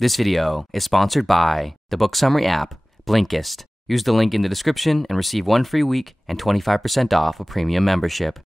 This video is sponsored by the book summary app, Blinkist. Use the link in the description and receive one free week and 25% off a premium membership.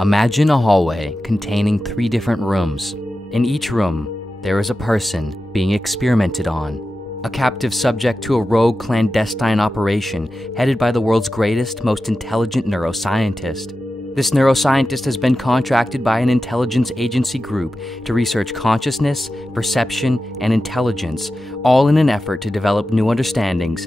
Imagine a hallway containing three different rooms. In each room, there is a person being experimented on, a captive subject to a rogue clandestine operation headed by the world's greatest, most intelligent neuroscientist. This neuroscientist has been contracted by an intelligence agency group to research consciousness, perception, and intelligence, all in an effort to develop new understandings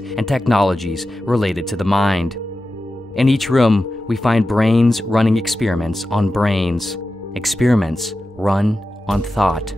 and technologies related to the mind. In each room, we find brains running experiments on brains, experiments run on thought.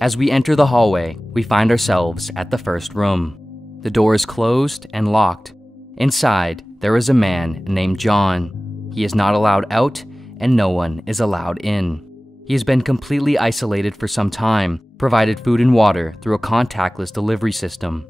As we enter the hallway, we find ourselves at the first room. The door is closed and locked. Inside, there is a man named John. He is not allowed out, and no one is allowed in. He has been completely isolated for some time, provided food and water through a contactless delivery system.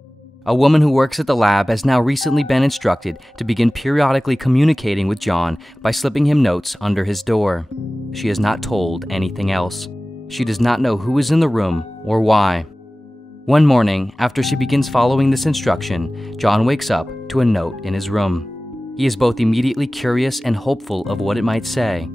A woman who works at the lab has now recently been instructed to begin periodically communicating with John by slipping him notes under his door. She has not told anything else. She does not know who is in the room or why. One morning, after she begins following this instruction, John wakes up to a note in his room. He is both immediately curious and hopeful of what it might say.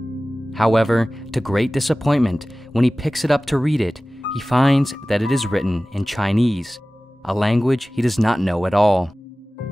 However, to great disappointment, when he picks it up to read it, he finds that it is written in Chinese, a language he does not know at all.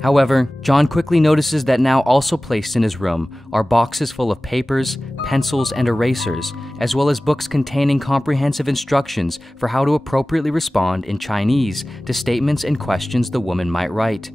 However, John quickly notices that now also placed in his room are boxes full of papers, pencils, and erasers, as well as books containing comprehensive instructions for how to appropriately respond in Chinese to statements and questions the woman might write.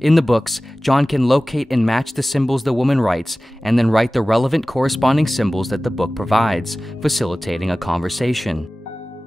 In the books, John can locate and match the symbols the woman writes and then write the relevant corresponding symbols that the book provides, facilitating a conversation.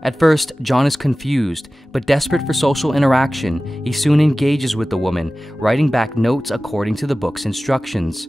At first, John is confused, but desperate for social interaction, he soon engages with the woman, writing back notes according to the book's instructions.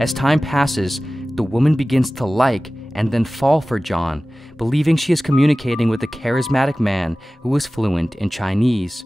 As time passes, the woman begins to like and then fall for John, believing she is communicating with a charismatic man who is fluent in Chinese.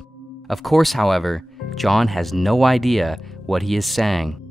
Of course, however, John has no idea what he is saying.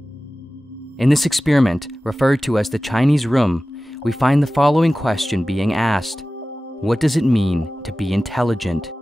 In this experiment, referred to as the Chinese room, we find the following question being asked What does it mean to be intelligent?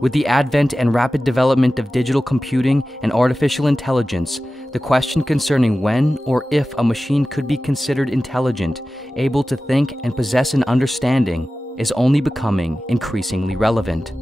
With the advent and rapid development of digital computing and artificial intelligence, the question concerning when or if a machine could be considered intelligent, able to think and possess an understanding, is only becoming increasingly relevant.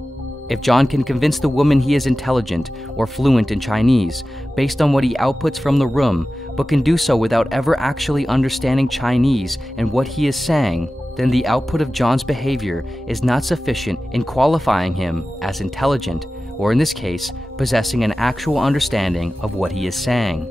If John can convince the woman he is intelligent or fluent in Chinese based on what he outputs from the room, but can do so without ever actually understanding Chinese and what he is saying, then the output of John's behavior is not sufficient in qualifying him as intelligent, or in this case, possessing an actual understanding of what he is saying.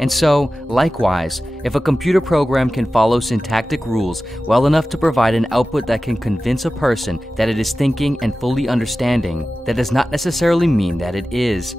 And so, likewise, if a computer program can follow syntactic rules well enough to provide an output that can convince a person that it is thinking and fully understanding, that does not necessarily mean that it is.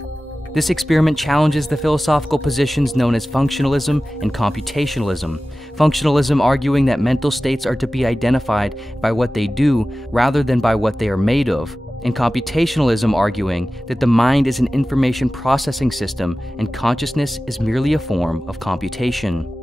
This experiment challenges the philosophical positions known as functionalism and computationalism. Functionalism arguing that mental states are to be identified by what they do rather than by what they are made of, and computationalism arguing that the mind is an information processing system and consciousness is merely a form of computation.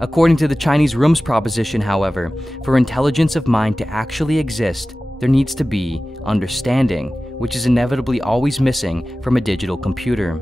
According to the Chinese rooms proposition, however, for intelligence of mind to actually exist, there needs to be understanding, which is inevitably always missing from a digital computer.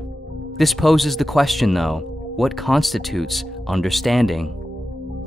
This poses the question, though what constitutes understanding?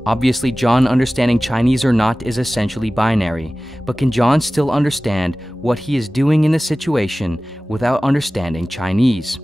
Obviously, John understanding Chinese or not is essentially binary, but can John still understand what he is doing in the situation without understanding Chinese?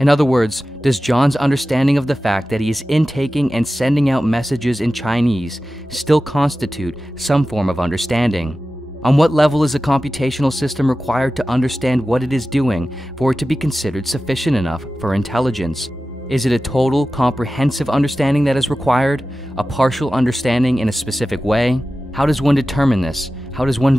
In other words, does John's understanding of the fact that he is intaking and sending out messages in Chinese still constitute some form of understanding? On what level is a computational system required to understand what it is doing for it to be considered sufficient enough for intelligence? Is it a total, comprehensive understanding that is required? A partial understanding in a specific way? How does one determine this? How does one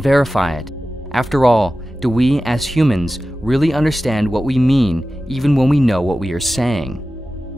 verify it? After all, do we as humans really understand what we mean even when we know what we are saying?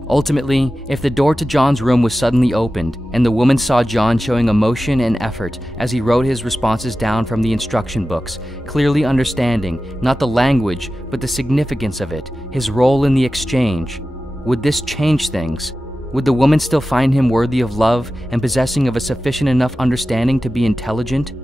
Ultimately, if the door to John's room was suddenly opened and the woman saw John showing emotion and effort as he wrote his responses down from the instruction books, clearly understanding not the language but the significance of it, his role in the exchange, would this change things? Would the woman still find him worthy of love and possessing of a sufficient enough understanding to be intelligent?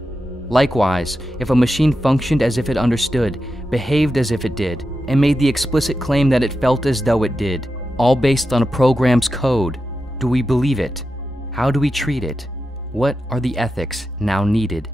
Likewise, if a machine functioned as if it understood, behaved as if it did, and made the explicit claim that it felt as though it did, all based on a program's code, do we believe it? How do we treat it? What are the ethics now needed?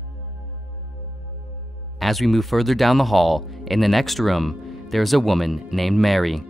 As we move further down the hall, in the next room, there is a woman named Mary.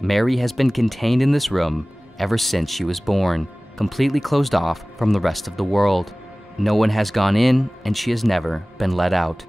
Mary has been contained in this room ever since she was born, completely closed off from the rest of the world. No one has gone in, and she has never been let out.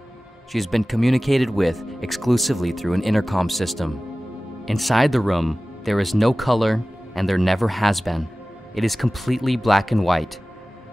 She has been communicated with exclusively through an intercom system. Inside the room, there is no color, and there never has been. It is completely black and white.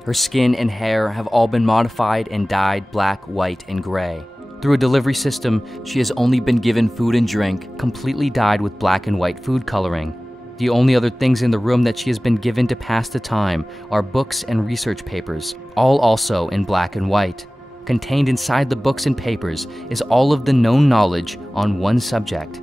Her skin and hair have all been modified and dyed black, white, and gray. Through a delivery system, she has only been given food and drink, completely dyed with black and white food coloring. The only other things in the room that she has been given to pass the time are books and research papers, all also in black and white. Contained inside the books and papers is all of the known knowledge on one subject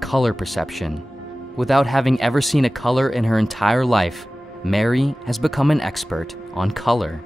color perception. Without having ever seen a color in her entire life, Mary has become an expert on color.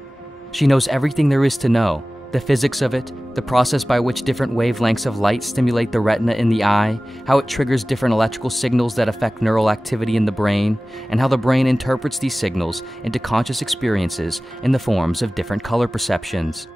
She knows everything there is to know the physics of it, the process by which different wavelengths of light stimulate the retina in the eye, how it triggers different electrical signals that affect neural activity in the brain, and how the brain interprets these signals into conscious experiences in the forms of different color perceptions.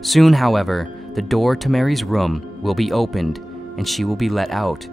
Soon, however, the door to Mary's room will be opened and she will be let out.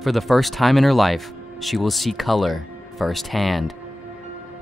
For the first time in her life, she will see color firsthand.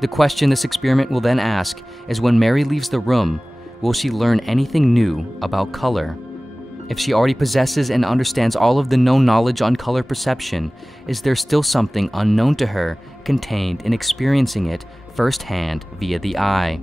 The question this experiment will then ask is when Mary leaves the room, will she learn anything new about color? If she already possesses and understands all of the known knowledge on color perception, is there still something unknown to her contained in experiencing it firsthand via the eye?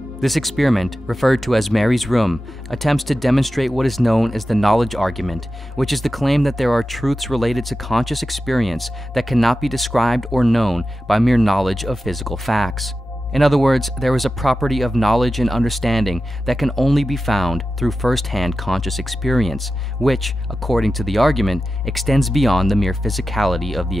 This experiment, referred to as Mary's Room, attempts to demonstrate what is known as the knowledge argument, which is the claim that there are truths related to conscious experience that cannot be described or known by mere knowledge of physical facts. In other words, there is a property of knowledge and understanding that can only be found through first hand conscious experience, which, according to the argument, extends beyond the mere physicality of the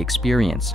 experience.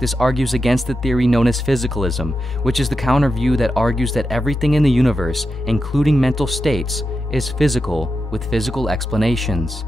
This argues against the theory known as physicalism, which is the counter view that argues that everything in the universe, including mental states, is physical with physical explanations.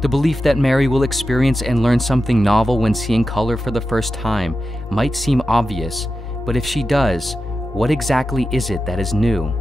The belief that Mary will experience and learn something novel when seeing color for the first time might seem obvious, but if she does, what exactly is it that is new?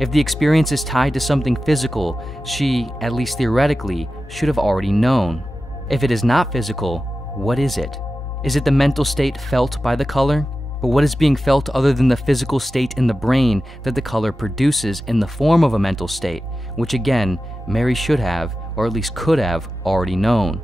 If the experience is tied to something physical, she, at least theoretically, should have already known. If it is not physical, what is it? Is it the mental state felt by the color? But what is being felt other than the physical state in the brain that the color produces in the form of a mental state, which again, Mary should have, or at least could have, already known?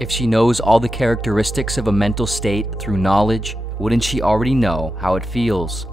If she knows all the characteristics of a mental state through knowledge, wouldn't she already know how it feels?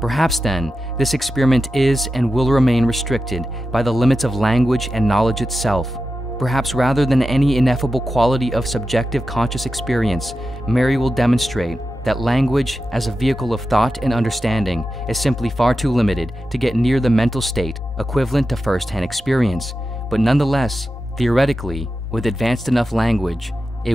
Perhaps then, this experiment is and will remain restricted by the limits of language and knowledge itself, Perhaps rather than any ineffable quality of subjective conscious experience, Mary will demonstrate that language, as a vehicle of thought and understanding, is simply far too limited to get near the mental state equivalent to first hand experience. But nonetheless, theoretically, with advanced enough language, it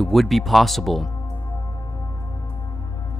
would be possible.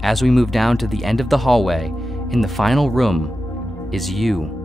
As we move down to the end of the hallway, in the final room is you.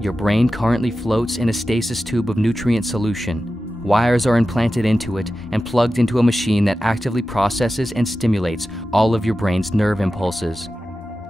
Your brain currently floats in a stasis tube of nutrient solution. Wires are implanted into it and plugged into a machine that actively processes and stimulates all of your brain's nerve impulses.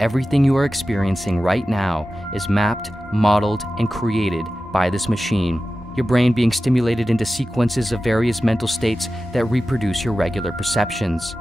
Everything you are experiencing right now is mapped, modeled, and created by this machine, your brain being stimulated into sequences of various mental states that reproduce your regular perceptions.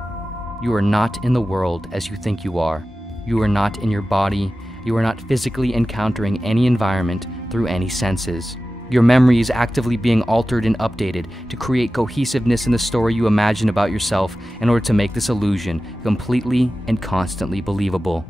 You are not in the world as you think you are. You are not in your body. You are not physically encountering any environment through any senses. Your memory is actively being altered and updated to create cohesiveness in the story you imagine about yourself in order to make this illusion completely and constantly believable.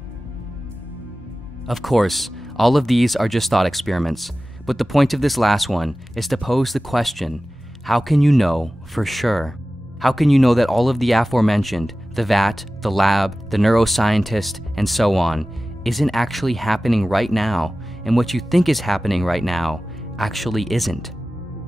Of course, all of these are just thought experiments, but the point of this last one is to pose the question how can you know for sure? How can you know that all of the aforementioned, the VAT, the lab, the neuroscientist, and so on, isn't actually happening right now, and what you think is happening right now actually isn't?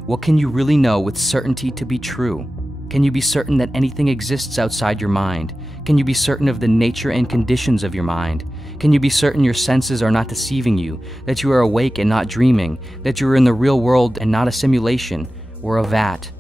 What can you really know with certainty to be true? Can you be certain that anything exists outside your mind? Can you be certain of the nature and conditions of your mind? Can you be certain your senses are not deceiving you, that you are awake and not dreaming, that you are in the real world and not a simulation, or a vat?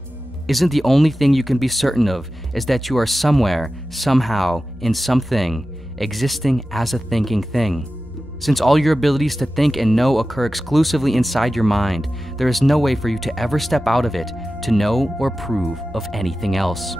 Isn't the only thing you can be certain of is that you are somewhere, somehow, in something, existing as a thinking thing? Since all your abilities to think and know occur exclusively inside your mind, there is no way for you to ever step out of it to know or prove of anything else.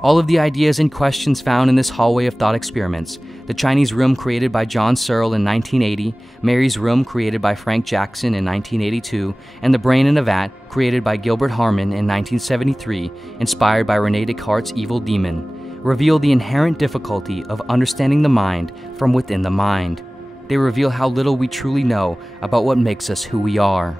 All of the ideas and questions found in this hallway of thought experiments the Chinese room created by John Searle in 1980, Mary's room created by Frank Jackson in 1982, and The Brain in a Vat created by Gilbert Harman in 1973, inspired by Rene Descartes' Evil Demon reveal the inherent difficulty of understanding the mind from within the mind. They reveal how little we truly know about what makes us who we are.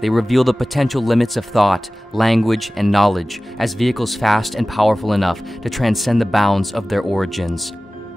They reveal the potential limits of thought, language, and knowledge as vehicles fast and powerful enough to transcend the bounds of their origins.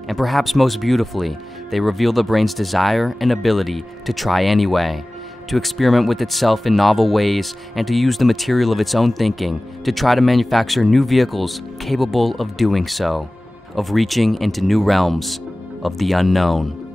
And perhaps most beautifully, they reveal the brain's desire and ability to try anyway, to experiment with itself in novel ways, and to use the material of its own thinking to try to manufacture new vehicles capable of doing so, of reaching into new realms of the unknown.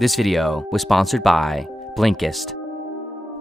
This video was sponsored by Blinkist.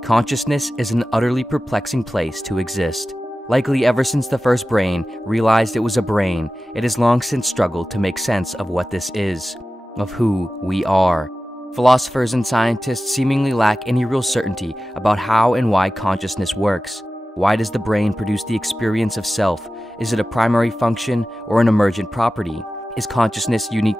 Consciousness is an utterly perplexing place to exist. Likely ever since the first brain realized it was a brain, it has long since struggled to make sense of what this is, of who we are. Philosophers and scientists seemingly lack any real certainty about how and why consciousness works. Why does the brain produce the experience of self? Is it a primary function or an emergent property? Is consciousness unique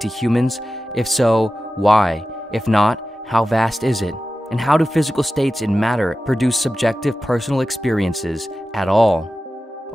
to humans? If so, why? If not, how vast is it? And how do physical states in matter produce subjective personal experiences at all?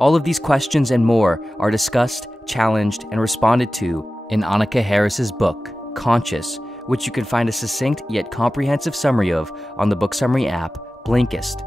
All of these questions and more are discussed, challenged, and responded to in Annaka Harris's book, Conscious, which you can find a succinct yet comprehensive summary of on the book summary app, Blinkist.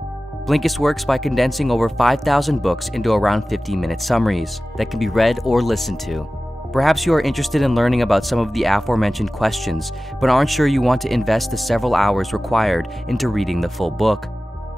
Blinkist works by condensing over 5,000 books into around 15 minute summaries that can be read or listened to. Perhaps you are interested in learning about some of the aforementioned questions, but aren't sure you want to invest the several hours required into reading the full book.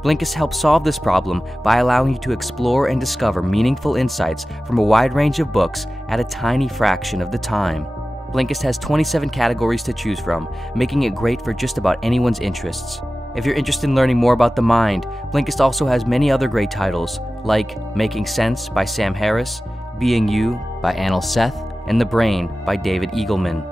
Blinkist helps solve this problem by allowing you to explore and discover meaningful insights from a wide range of books at a tiny fraction of the time. Blinkist has 27 categories to choose from, making it great for just about anyone's interests. If you're interested in learning more about the mind, Blinkist also has many other great titles, like Making Sense by Sam Harris, Being You by Anil Seth, and The Brain by David Eagleman.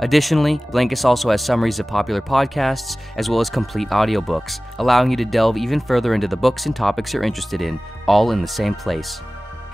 Additionally, Blinkist also has summaries of popular podcasts as well as complete audiobooks, allowing you to delve even further into the books and topics you're interested in, all in the same place.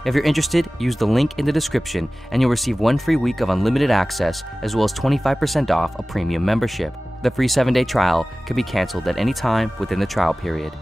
If you're interested, use the link in the description and you'll receive one free week of unlimited access as well as 25% off a premium membership. The free 7-day trial can be canceled at any time within the trial period.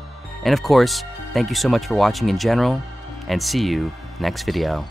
And of course, thank you so much for watching in general, and see you next video.